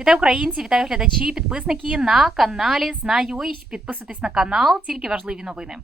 Вітаю українці, вітаю глядачі, підписники на каналі Знаю. Підписуйтесь на канал, тільки важливі новини.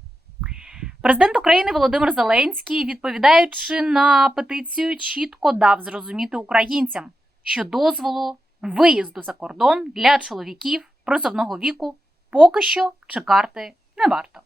Президент України Володимир Зеленський, відповідаючи на петицію, чітко дав зрозуміти українцям, що дозволу виїзду за кордон для чоловіків призовного віку поки що чекати не варто.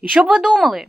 І щоб ви думали,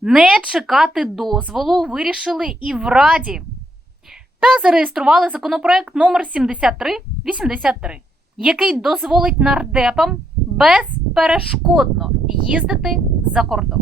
не чекати дозволу вирішили і в Раді та зареєстрували законопроект номер 7383, який дозволить нардепам безперешкодно їздити за кордон.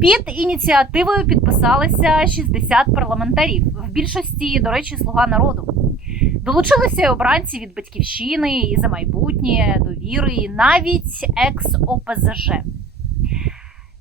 Під ініціативою підписалися 60 парламентарів, в більшості, до речі, слуга народу. Долучилися й обранці від батьківщини і за майбутнє, довіри, навіть екс-ОПЗЖ.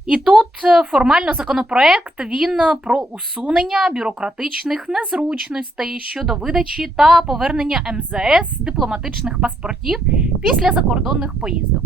І тут е, формально законопроект він про усунення бюрократичних незручностей щодо видачі та повернення МЗС дипломатичних паспортів після закордонних поїздок.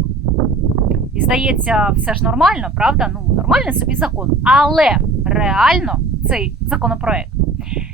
І здається, все ж нормально, правда? Ну, нормальний собі закон. Але реально цей законопроект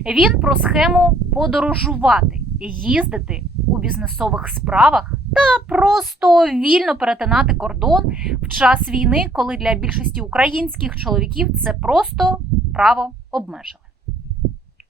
він про схему подорожувати, їздити у бізнесових справах та просто вільно перетинати кордон в час війни, коли для більшості українських чоловіків це просто право обмежили.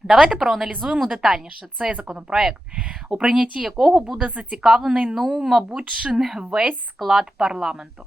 Давайте проаналізуємо детальніше цей законопроект, у прийнятті якого буде зацікавлений, ну, мабуть, чи не весь склад парламенту.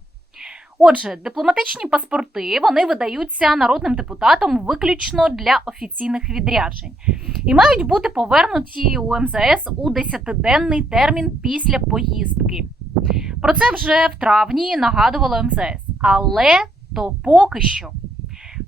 Отже, дипломатичні паспорти вони видаються народним депутатам виключно для офіційних відряджень і мають бути повернуті у МЗС у 10-денний термін після поїздки. Про це вже в травні нагадувало МЗС, але то поки що.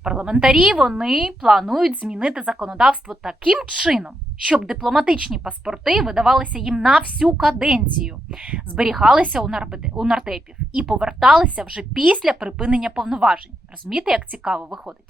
Парламентарі вони планують змінити законодавство таким чином, щоб дипломатичні паспорти видавалися їм на всю каденцію, зберігалися у у нардепів і поверталися вже після припинення повноважень. Розумієте, як цікаво виходить?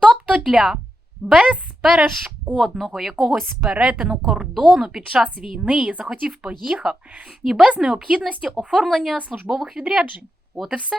Тобто для безперешкодного якогось перетину кордону під час війни захотів поїхав, і без необхідності оформлення службових відряджень. От і все.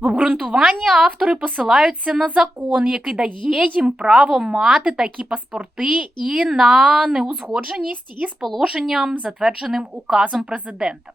В обґрунтуванні автори посилаються на закон, який дає їм право мати такі паспорти і на неузгодженість із положенням, затвердженим указом президента.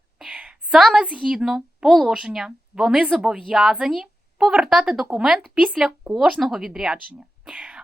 Саме згідно положення, вони зобов'язані повертати документ після кожного відрядження.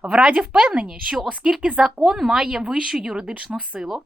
В Раді впевнені, що оскільки закон має вищу юридичну силу,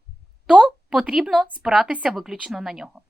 то потрібно спиратися виключно на нього.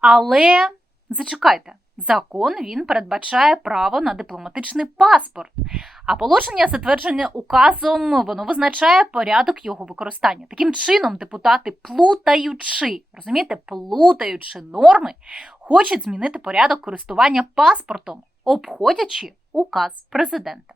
Але зачекайте, закон він передбачає право на дипломатичний паспорт, а положення, затверджене указом, воно визначає порядок його використання. Таким чином, депутати, плутаючи, розумієте, плутаючи норми, хочуть змінити порядок користування паспортом, обходячи указ президента.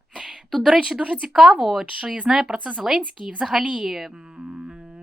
Тут, до речі, дуже цікаво, чи знає про це Зеленський, і взагалі,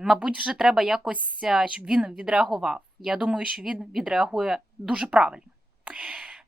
мабуть, вже треба якось, щоб він відреагував. Я думаю, що він відреагує дуже правильно.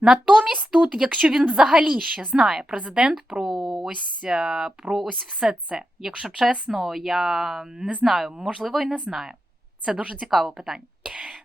Натомість, тут, якщо він взагалі ще знає президент про ось, е, про ось все це, якщо чесно, я не знаю, можливо, і не знає. Це дуже цікаве питання.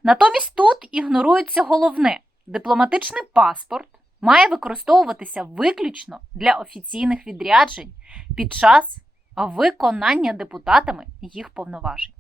Натомість тут ігнорується головне: дипломатичний паспорт має використовуватися виключно для офіційних відряджень під час виконання депутатами їх повноважень.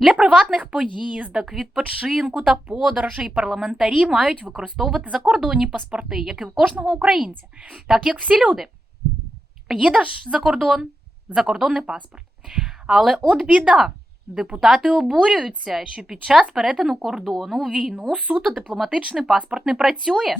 Для приватних поїздок, відпочинку та подорожей парламентарі мають використовувати закордонні паспорти, як і в кожного українця, так як всі люди. Їдеш за кордон, закордонний паспорт. Але от біда. Депутати обурюються, що під час перетину кордону у війну суто дипломатичний паспорт не працює.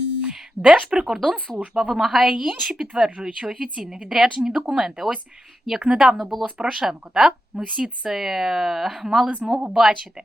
Держприкордонслужба вимагає інші підтверджуючі офіційні відряджені документи. Ось як недавно було з Порошенко, так? Ми всі це мали змогу бачити.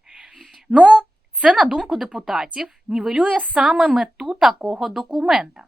Ну, це, на думку депутатів, нівелює саме мету такого документа.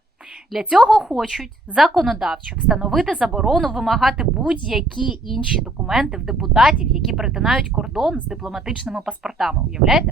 Для цього хочуть законодавчо встановити заборону вимагати будь-які інші документи в депутатів, які перетинають кордон з дипломатичними паспортами. Уявляєте?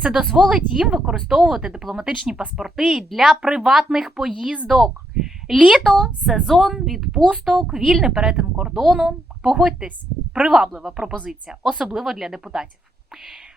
Це дозволить їм використовувати дипломатичні паспорти для приватних поїздок. Літо, сезон, відпусток, вільний перетин кордону. Погодьтесь, приваблива пропозиція, особливо для депутатів.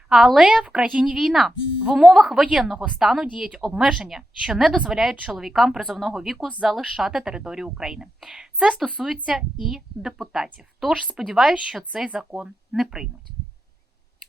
Але в країні війна в умовах воєнного стану діють обмеження, що не дозволяють чоловікам призовного віку залишати територію України. Це стосується і депутатів. Тож сподіваюся, що цей закон не приймуть.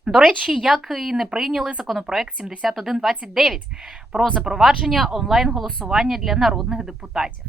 До речі, як і не прийняли законопроект 7129 про запровадження онлайн-голосування для народних депутатів.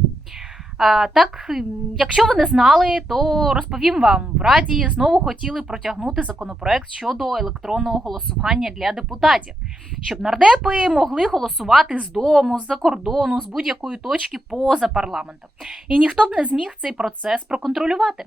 Так, якщо ви не знали, то розповім вам в Раді знову хотіли протягнути законопроект щодо електронного голосування для депутатів, щоб нардепи могли голосувати з дому, з-за кордону, з будь-якої точки поза парламентом. І ніхто б не зміг цей процес проконтролювати.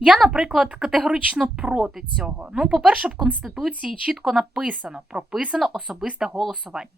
Я, наприклад, категорично проти цього. Ну, по-перше, в Конституції чітко написано, прописано особисте голосування.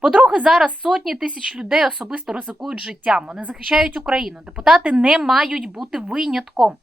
По-друге, зараз сотні тисяч людей особисто ризикують життям, вони захищають Україну. Депутати не мають бути винятком.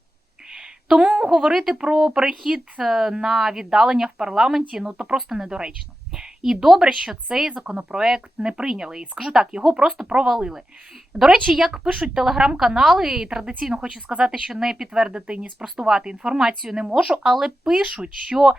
Тому говорити про перехід е, на віддалення в парламенті ну то просто недоречно. І добре, що цей законопроект не прийняли. І скажу так, його просто провалили. До речі, як пишуть телеграм-канали, і традиційно хочу сказати, що не підтвердити ні спростувати інформацію не можу, але пишуть, що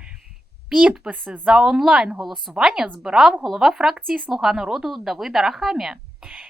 підписи за онлайн голосування збирав голова фракції Слуга народу Давид Арахамія.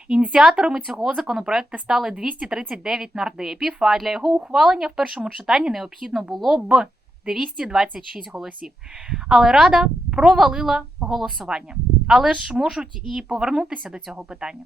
Ініціаторами цього законопроекту стали 239 нардепів. А для його ухвалення в першому читанні необхідно було б 226 голосів. Але Рада провалила голосування. Але ж можуть і повернутися до цього питання.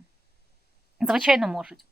Звичайно, можуть.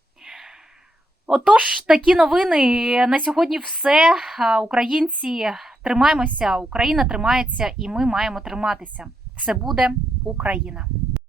Отож, такі новини на сьогодні все. Українці тримаємося, Україна тримається, і ми маємо триматися. Все буде Україна.